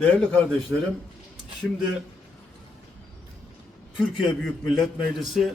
Değerli kardeşlerim, şimdi Türkiye Büyük Millet Meclisi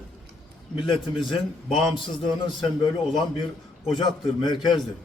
milletimizin bağımsızlığının sembolü olan bir ocaktır, merkezdir.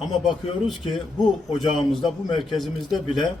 Ama bakıyoruz ki bu ocağımızda, bu merkezimizde bile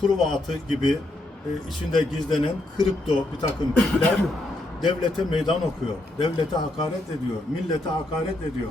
Truva atı gibi e, içinde gizlenen kripto bir takım tipler devlete meydan okuyor. Devlete hakaret ediyor, millete hakaret ediyor.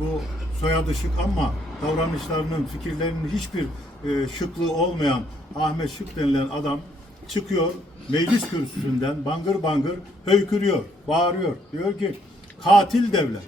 Bu soyadı şık ama davranışlarının, fikirlerinin hiçbir e, şıklığı olmayan Ahmet Şık denilen adam çıkıyor meclis kürsüsünden bangır bangır höykürüyor, bağırıyor. Diyor ki katil devlet,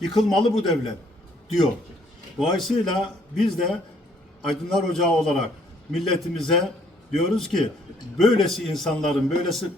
yıkılmalı bu devlet diyor. Dolayısıyla biz de Aydınlar Ocağı olarak milletimize diyoruz ki böylesi insanların, böylesi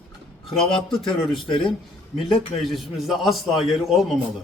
kravatlı teröristlerin millet meclisimizde asla yeri olmamalı.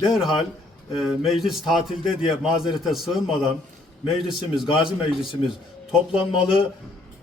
Derhal e, meclis tatilde diye mazerete sığınmadan meclisimiz, gazi meclisimiz toplanmalı.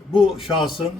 Bu şahsın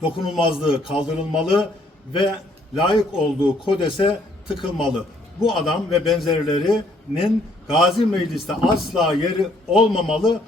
dokunulmazlığı kaldırılmalı ve layık olduğu kodese tıkılmalı. Bu adam ve benzerlerinin Gazi Meclis'te asla yeri olmamalı,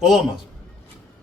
olamaz.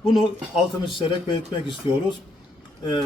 Bunu altını çizerek belirtmek istiyoruz. Ee,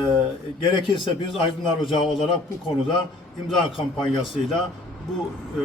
gerekirse biz Aydınlar Ocağı olarak bu konuda imza kampanyasıyla bu e,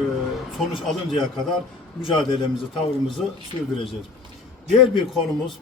sonuç alıncaya kadar mücadelemizi, tavrımızı sürdüreceğiz. Diğer bir konumuz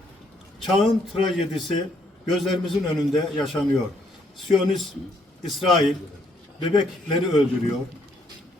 çağın trajedisi gözlerimizin önünde yaşanıyor. Siyonist İsrail bebekleri öldürüyor,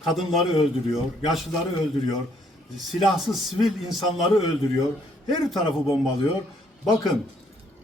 kadınları öldürüyor, yaşlıları öldürüyor, silahsız sivil insanları öldürüyor, her tarafı bombalıyor. Bakın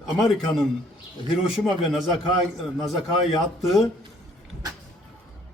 Amerika'nın Hiroşima ve Nagasaki, Nagasaki'ye attığı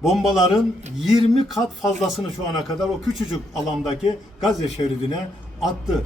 bombaların 20 kat fazlasını şu ana kadar o küçücük alandaki Gazze şeridine attı.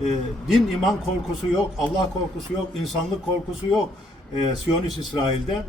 Ee, din iman korkusu yok, Allah korkusu yok, insanlık korkusu yok e, Siyonist İsrail'de.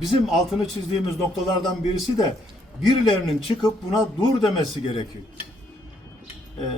Bizim altını çizdiğimiz noktalardan birisi de birilerinin çıkıp buna dur demesi gerekiyor. Ee,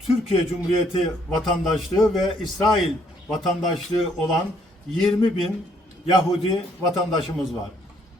Türkiye Cumhuriyeti vatandaşlığı ve İsrail vatandaşlığı olan 20 bin Yahudi vatandaşımız var.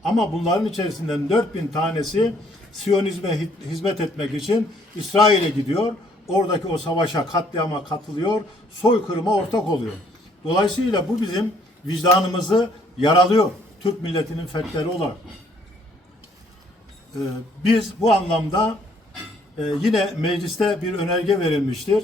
Ama bunların içerisinden 4 bin tanesi Siyonizme hi- hizmet etmek için İsrail'e gidiyor. Oradaki o savaşa, katliama katılıyor, soykırıma ortak oluyor. Dolayısıyla bu bizim vicdanımızı yaralıyor. Türk milletinin fertleri olarak. Ee, biz bu anlamda ee, yine mecliste bir önerge verilmiştir.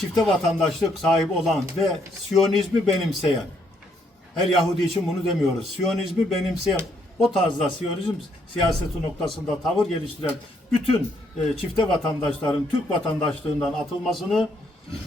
Çifte vatandaşlık sahibi olan ve Siyonizmi benimseyen, her Yahudi için bunu demiyoruz. Siyonizmi benimseyen, o tarzda Siyonizm siyaseti noktasında tavır geliştiren bütün e, çifte vatandaşların Türk vatandaşlığından atılmasını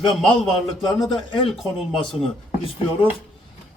ve mal varlıklarına da el konulmasını istiyoruz.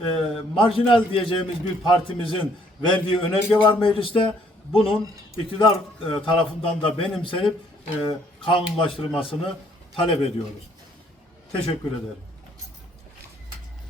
E, marjinal diyeceğimiz bir partimizin verdiği önerge var mecliste. Bunun iktidar e, tarafından da benimsenip e, kanunlaştırılmasını talep ediyoruz. Teşekkür ederim.